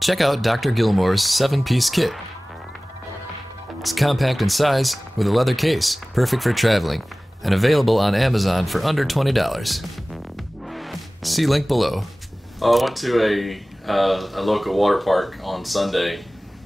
check out Dr. Gilmore's 7 piece kit. It's compact in size with a leather case, perfect for traveling, and available on Amazon for under $20. See link below. Oh, I went to a uh, a local water park on Sunday,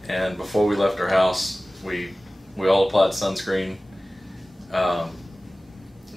and before we left our house, we we all applied sunscreen. Um,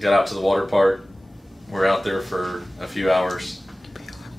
got out to the water park. We're out there for a few hours.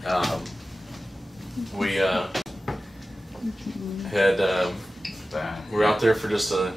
Um, we uh, had um, we were out there for just a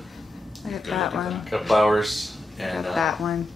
I got that one. couple hours, I and got uh, that one.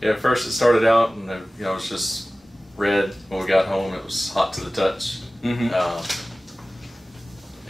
yeah, at first it started out, and uh, you know it was just red. When we got home, it was hot to the touch. Mm-hmm. Um,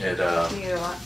it uh, You get a lot.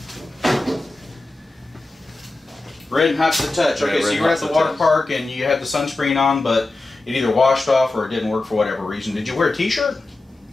Red and hot to the touch. Yeah, Okay, so you were at the to water touch. park and you had the sunscreen on, but it either washed off or it didn't work for whatever reason. Did you wear a t-shirt?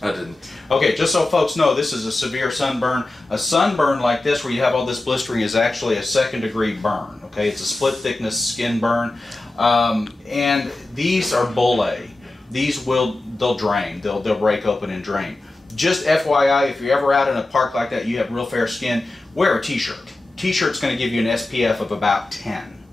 I didn't. Okay, just so folks know, this is a severe sunburn. A sunburn like this, where you have all this blistering, is actually a second degree burn. Okay, it's a split thickness skin burn, um, and these are bullae. These will they'll drain. They'll they'll break open and drain. Just FYI, if you're ever out in a park like that, you have real fair skin, wear a t-shirt. T-shirt's going to give you an SPF of about 10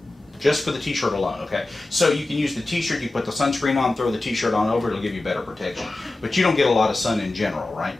just for the t-shirt alone, okay? So you can use the t-shirt, you put the sunscreen on, throw the t-shirt on over, it'll give you better protection. But you don't get a lot of sun in general, right?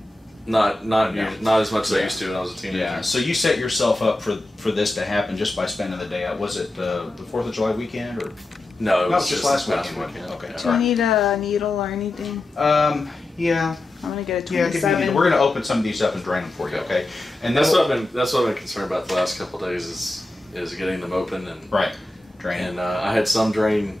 Not not Yeah. not as much as I used to when I was a teenager. Yeah. So you set yourself up for for this to happen just by spending the day out. Was it uh, the Fourth of July weekend or? No, it No, was it's just this last past weekend. weekend. Okay. Do you need a needle or anything? Um. Yeah. I'm gonna get a 27. Yeah. Me, we're gonna open some of these up and drain them for you, okay? And That's what I've been. That's what I've been concerned about the last couple of days is is getting them open and right. Drain. and uh, I had some drain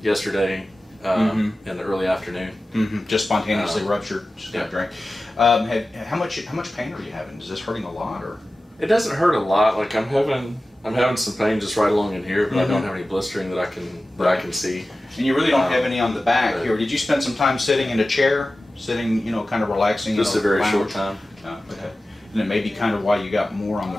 yesterday uh, Mhm. in the early afternoon. hmm Just spontaneously Uh, ruptured. Just yeah. Drain. Um. Have, how much how much pain are you having? Is this hurting a lot or? It doesn't hurt a lot. Like I'm having I'm having some pain just right along in here, but I don't Mhm. have any blistering that I can that I can see. And you really don't Um, have any on the back here. Did you spend some time sitting in a chair, sitting, you know, kind of relaxing? you Just know, a very lounge? short time. Oh, okay. And it may be kind of why you got more on the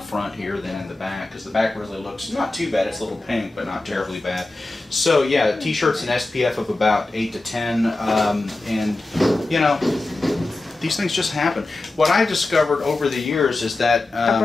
front here than in the back, because the back really looks not too bad. It's a little pink, but not terribly bad. So yeah, t-shirts and SPF of about eight to ten, um, and you know, these things just happen. What I discovered over the years is that um,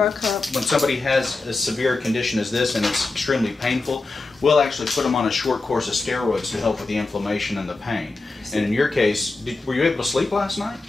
when somebody has a severe condition as this and it's extremely painful, we'll actually put them on a short course of steroids to help with the inflammation and the pain. And in your case, did, were you able to sleep last night?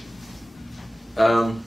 Um,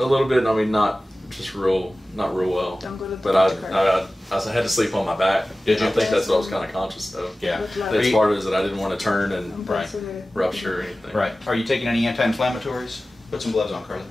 a little bit. I mean, not just real, not real well. Don't go to the But I, doctor. I, I, had to sleep on my back. Did you? I think that's what I was kind of conscious of. Yeah. Look like- That's part of it is that I didn't want to turn and Right. rupture or anything. Right. Are you taking any anti-inflammatories? Put some gloves on, Carly.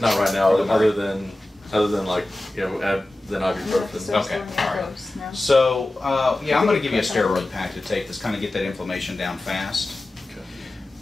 Not right now, For other than other than like you know ab, than ibuprofen. Okay, all right. So, uh, yeah, I'm going to give you a steroid pack to take. This kind of get that inflammation down fast. Okay.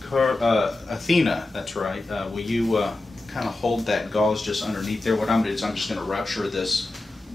Car, uh, Athena, that's right. Uh, will you uh, kind of hold that gauze just underneath there? What I'm going to do is I'm just going to rupture this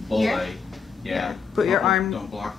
bulle. Here? Yeah. Put your Don't- arm- Don't block.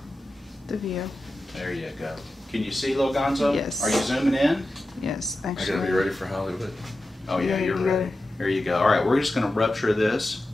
The view. There you go. Can you see, Lil Gonzo? Yes. Are you zooming in? Yes, I actually. gotta be ready for Hollywood. Oh yeah, Yeah, you're you ready. gotta- There you go. All right, we're just going to rupture this.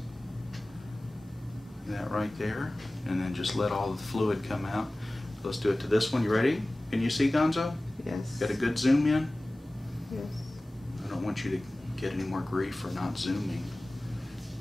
That right there, and then just let all the fluid come out. Let's do it to this one. You ready? Can you see, Gonzo? Yes. Got a good zoom in? Yes. I don't want you to get any more grief for not zooming.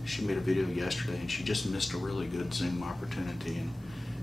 She made a video yesterday and she just missed a really good zoom opportunity and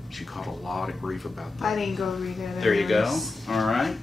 she caught a lot of grief about that. I didn't go read it. There you go. All right.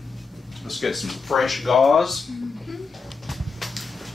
Let's get some fresh gauze.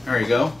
There you go.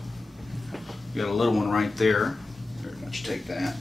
You got a little one right there. Very much take that.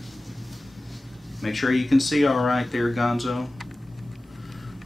Make sure you can see all right there, Gonzo.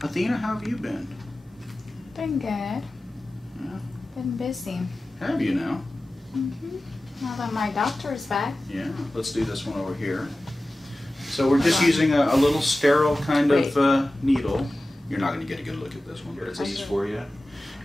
Athena, how have you been? Been good. Yeah. Been busy. Have you now? hmm Now that my doctor's back. Yeah. Let's do this one over here. So we're just using a, a little sterile kind of uh, needle. You're not going to get a good look at this one, but it's I easy should. for you.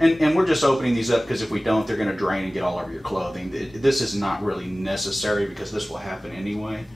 And, and we're just opening these up because if we don't, they're going to drain and get all over your clothing. This is not really necessary because this will happen anyway.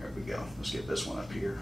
There we go. Let's get this one up here.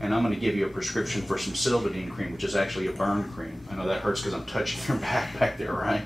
And I'm going to give you a prescription for some Silvadene cream, which is actually a burn cream. I know that hurts because I'm touching your back back there, right?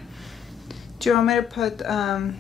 Do you want me to put um,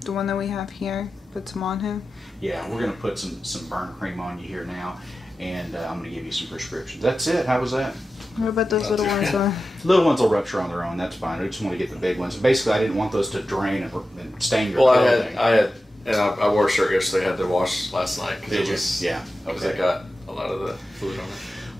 the one that we have here? Put some on him? Yeah, we're gonna put some, some burn cream on you here now. and uh, I'm going to give you some prescriptions. That's it. How was that? What about those little ones? Uh, Little ones will rupture on their own. That's fine. I just want to get the big ones. Basically, I didn't want those to drain and, and stain your Well, I clothing. had, I had, and I, I wore a shirt yesterday. I had to wash last night. 'cause Did it you? was- Yeah. Because Okay. I got a lot of the fluid on it.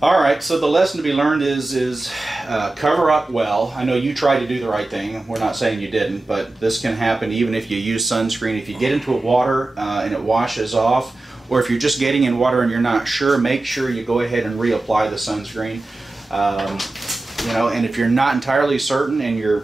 All right. So the lesson to be learned is is uh, cover up well. I know you tried to do the right thing. We're not saying you didn't, but this can happen even if you use sunscreen. If you get into a water uh, and it washes off, or if you're just getting in water and you're not sure, make sure you go ahead and reapply the sunscreen. Um, you know, and if you're not entirely certain and you're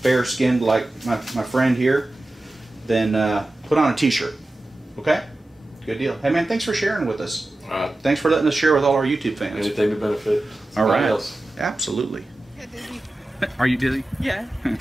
fair skinned like my, my friend here, then uh, put on a t-shirt. Okay? Good deal. Hey man, thanks for sharing with us. All right. Thanks for letting us share with all our YouTube fans. Anything to benefit. All right. Else. Absolutely. Are you dizzy? yeah.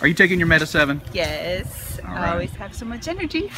Are you taking your Meta 7? Yes. All I always have so much energy.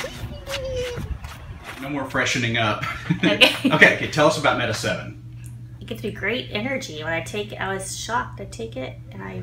No more freshening up. Okay. okay, okay, tell us about Meta 7. It gives me great energy. When I take it, I was shocked. I take it and I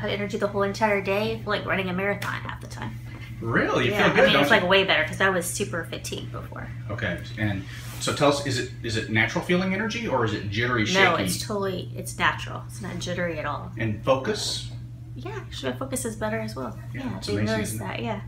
have energy the whole entire day. I feel like running a marathon half the time. Really? You yeah, feel good, I mean, don't it's you? like way better because I was super fatigued before. Okay, and so tell us, is it is it natural feeling energy or is it jittery, shaky? No, it's totally, it's natural. It's not jittery at all. and focus? Yeah, actually, my focus is better as well. Yeah, Yeah, it's they amazing, noticed isn't that. Yeah.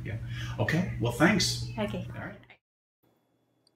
Okay, well, thanks. Okay. All right.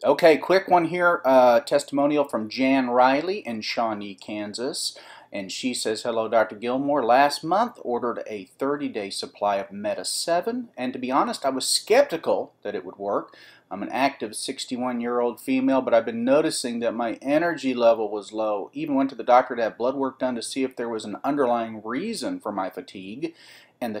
Okay, quick one here. Uh, testimonial from Jan Riley in Shawnee, Kansas. And she says, Hello, Dr. Gilmore. Last month ordered a 30 day supply of Meta 7. And to be honest, I was skeptical that it would work. I'm an active 61 year old female, but I've been noticing that my energy level was low. Even went to the doctor to have blood work done to see if there was an underlying reason for my fatigue. And the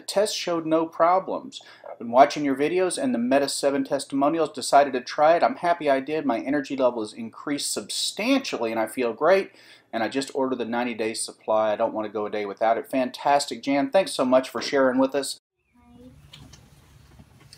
test showed no problems. I've Been watching your videos and the Meta 7 testimonials, decided to try it. I'm happy I did. My energy level has increased substantially and I feel great. And I just ordered the 90 day supply. I don't want to go a day without it. Fantastic, Jan. Thanks so much for sharing with us.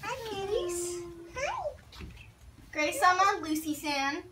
Hi, kitties. Hi. Grace Summer, Lucy San.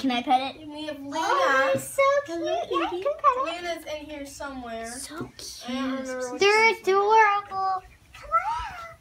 Can I pet it? We have Luna. Oh, so cute. Yeah, you can pet it. Luna's in here somewhere. So cute. They're adorable. Come on.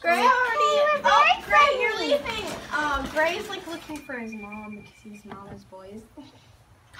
Gray already. Oh, Gray, you're leaving. Um, Gray's like looking for his mom because he's mama's boys.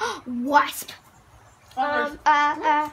Wasp. Um, uh, uh.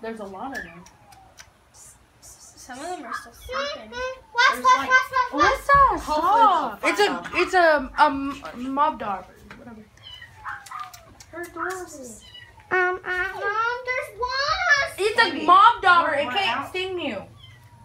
There's a lot of them. Some of them are still sleeping. Wasp, There's wasp, like- wasp, wasp, What's that? Stop. It's a it's a um mud dauber. Whatever. Um, uh, Mom, there's wasps. It's a mud dauber. It can't sting you.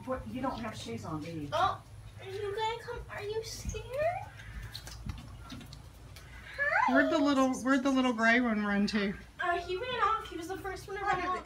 What, you don't have shoes on, do you? Oh, are you gonna come? Are you scared? Where'd the little Where'd the little gray one run to? Uh, he ran off. He was the first one to run off.